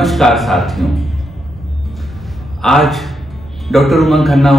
नमस्कार साथियों। आज doctor Umang Khanna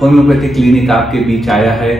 homeopathy clinic आपके बीच आया है।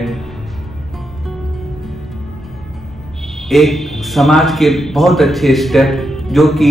एक समाज के बहुत अच्छे स्टेप जो कि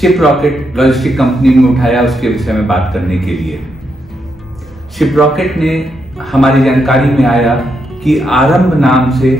शिप रॉकेट लॉजिस्टिक कंपनी ने उठाया उसके विषय में बात करने के लिए। शिप रॉकेट ने हमारी जानकारी में आया कि आरंभ नाम से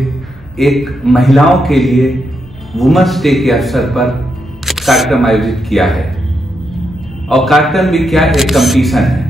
एक महिलाओं के लिए वुमेंस डे के अवसर पर कार्यक्रम आयोजित किया है। और कार्यक्रम भी क्या एक कंपटीशन है?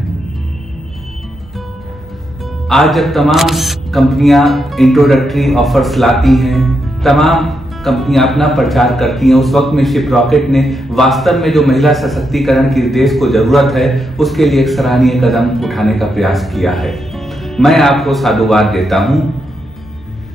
आज जब तमाम कंपनियाँ इंट्रोडक्टरी ऑफर्स लाती हैं, तमाम कंपनियाँ अपना प्रचार करती हैं, उस वक्त में शिप रॉकेट ने वास्तव में जो महिला सशक्तिकरण की देश को ज़रूरत है, उसके लिए एक सराहनीय कदम उठाने का प्रयास किया है। मैं आपको साधुवाद देता हूँ।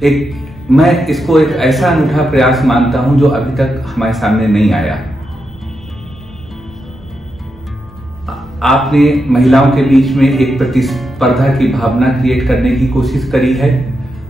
एक, मैं इसको एक ऐसा अनूठा प्रयास मानता हूँ जो अभी तक हमारे सामने नहीं आया। आपने महिलाओं के बीच में एक प्रतिस्पर्धा की भावना क्रिएट करने की कोशिश करी है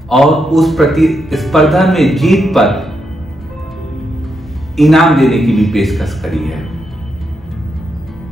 और उस प्रतिस्पर्धा में जीत पर इनाम देने की भी पेशकश करी है।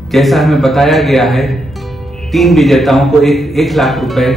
जैसा हमें बताया गया है, तीन विजेताओं को एक एक लाख रुपए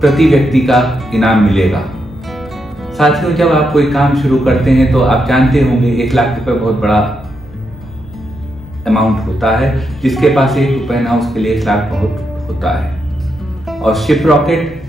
प्रति व्यक्ति का इनाम मिलेगा। साथियों, जब आप कोई काम शुरू करते हैं तो आप जानते होंगे एक लाख रुपए बहुत बड़ा अमाउंट होता है, जिसके पास एक रुपए ना, उसके लिए एक लाख बहुत होता है। और शिप रॉकेट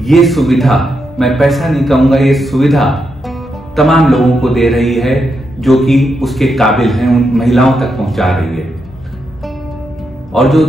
ये सुविधा, मैं पैसा नहीं कहूँगा, ये सुविधा तमाम लोगों को दे रही है, जो कि उसके काबिल हैं, उन महिलाओं तक पहुँचा रही है। और जो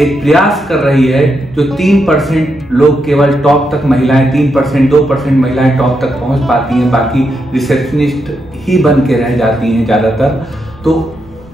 एक प्रयास कर रही है जो तीन परसेंट लोग केवल टॉप तक महिलाएँ, तीन परसेंट, दो परसेंट महिलाएँ टॉप तक पहुँच पाती हैं, बाकी रिसेप्शनिस्ट ही बन के रह जाती हैं ज़्यादातर। तो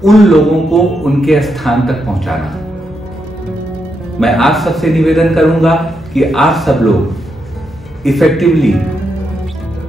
उन लोगों को उनके स्थान तक पहुंचाना। मैं आप सबसे निवेदन करूँगा कि आप सब लोग इफेक्टिवली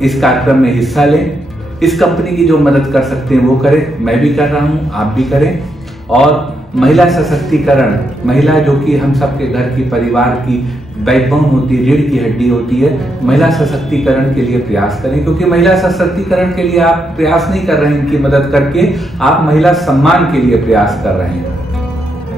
इस कार्यक्रम में हिस्सा लें। इस कंपनी की जो मदद कर सकते हैं वो करें। मैं भी कर रहा हूँ, आप भी करें। और महिला सशक्तिकरण, महिला जो कि हम सबके घर की, परिवार की बैकबोन होती है, रीढ़ की हड्डी होती है, महिला सशक्तिकरण के लिए प्रयास करें। क्योंकि महिला सशक्तिकरण के लिए आप प्रयास नहीं कर रहे हैं इनकी मदद करके, आप महिला सम्मान के लिए प्रयास कर रहे हैं।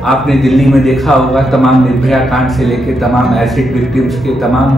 आपने दिल्ली में देखा होगा, तमाम निर्भया कांड से लेकर तमाम एसिड विक्टिम्स के तमाम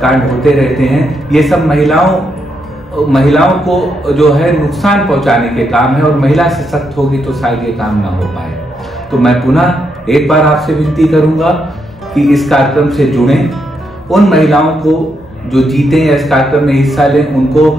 कांड होते रहते हैं। ये सब महिलाओं महिलाओं को जो है नुकसान पहुँचाने के काम है और महिला सशक्त होगी तो शायद ये काम ना हो पाए। तो मैं पुनः एक बार आपसे विनती करूँगा कि इस कार्यक्रम से जुड़े। उन महिलाओं को जो जीते या इस कार्यक्रम में हिस्सा लें, उनको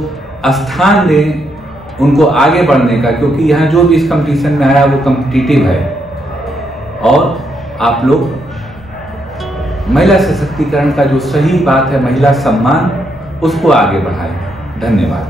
स्थान दें, उनको आगे बढ़ने का, क्योंकि यहाँ जो भी इस कंपटीशन में आया, वो कम्पिटिटिव है। और आप लोग महिला सशक्तिकरण का जो सही बात है, महिला सम्मान, उसको आगे बढ़ाएँ। 干你妈